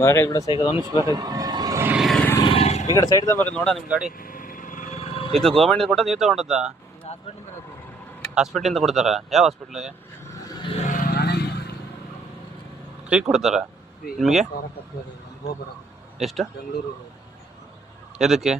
ಬಾರಿ ಕೂಡ ಸೈಕಲ್ ಬಾರಿ ಈ ಕಡೆ ಸೈಡ್ ಬರ್ರಿ ನೋಡ ನಿಮ್ಮ ಗಾಡಿ. ಇದು ಗೌರ್ಮೆಂಟಿಂದ ಕೊಟ್ಟ ನೀವು ತಗೊಂಡದ್ದ? ಹಾಸ್ಪಿಟ್ಲಿಂದ ಕೊಡ್ತಾರ? ಯಾವ ಹಾಸ್ಪಿಟ್ಲಿಗೆ ಫ್ರೀ ಕೊಡ್ತಾರ? ನಿಮಗೆ? ಎಷ್ಟು? ಎದಕ್ಕೆ?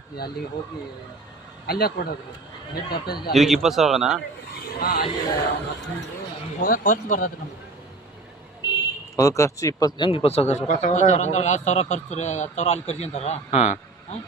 ಇದಕ್ಕೆ ಇಪ್ಪತ್ತು ಸಾವಿರನಾ? ಹೋಗಕ್ಕೆ ಬರ್ತದೆ ನಮ್ಗೆ. ಅದು ಖರ್ಚು ಇಪ್ಪತ್ತು ಹೆಂಗೆ ಇಪ್ಪತ್ತು ಸಾವಿರ ಖರ್ಚು? ಹತ್ತು ಸಾವಿರ ಅಂದ್ರೆ ಹತ್ತು ಸಾವಿರ ಖರ್ಚು ರೀ ಹತ್ತು ಸಾವಿರ ಅಲ್ಲಿ ಕರ್ಕೊಂತಾರ ಹಾಂ. ಹಾಂ?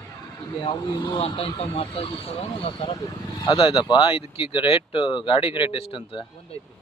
ಇಲ್ಲಿ ಅವು ಇವು ಅಂತ ಇಂಥ ಮಾಡ್ತಾ ಇದ್ದಿರ್ತಾವ ಒಂದು ಹತ್ತು ಸಾವಿರ ಬೇಕು. ಅದಾಯ್ತಪ್ಪ ಇದಕ್ಕೆ ಈಗ ರೇಟ್ ಗಾಡಿಗೆ ರೇಟ್ ಎಷ್ಟಂತ? ಒಂದು ಐತ್ರಿ.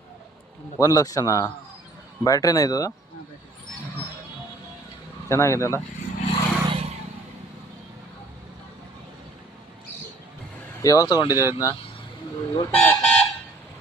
ಒಂದು ಲಕ್ಷನಾ? ಬ್ಯಾಟ್ರಿನ ಇದು? ಹಾಂ ಚೆನ್ನಾಗಿದೆ ಅಲ್ಲ ಯಾವಾಗ ತಗೊಂಡಿದ್ದೀರಾ ಇದನ್ನ?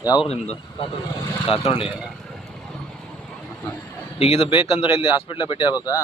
ಯಾವಾಗ ನಿಮ್ಮದು ನಿಮ್ಮದು ಸಾತೊಳ್ಳಿ ಈಗ ಇದು ಬೇಕಂದ್ರೆ ಇಲ್ಲಿ ಹಾಸ್ಪಿಟ್ಲ ಭೇಟಿ ಆಗಬೇಕಾ?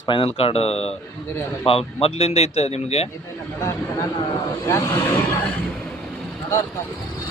ಸ್ಪೈನಲ್ ಕಾರ್ಡ್ ಮೊದಲಿಂದ ಇತ್ತು ನಿಮಗೆ.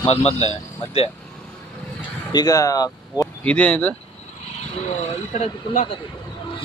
ಮೊದ್ ಮೊದಲೇ ಮಧ್ಯೆ. ಈಗ ಇದೇನಿದು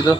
ಇದು?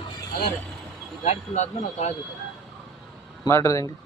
ಮಾಡ್ರಿ ಹೆಂಗೆ?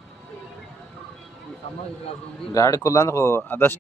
ಗಾಡಿ ಕುಲ್ಲ ಅಂದ್ರೆ ಅದಷ್ಟು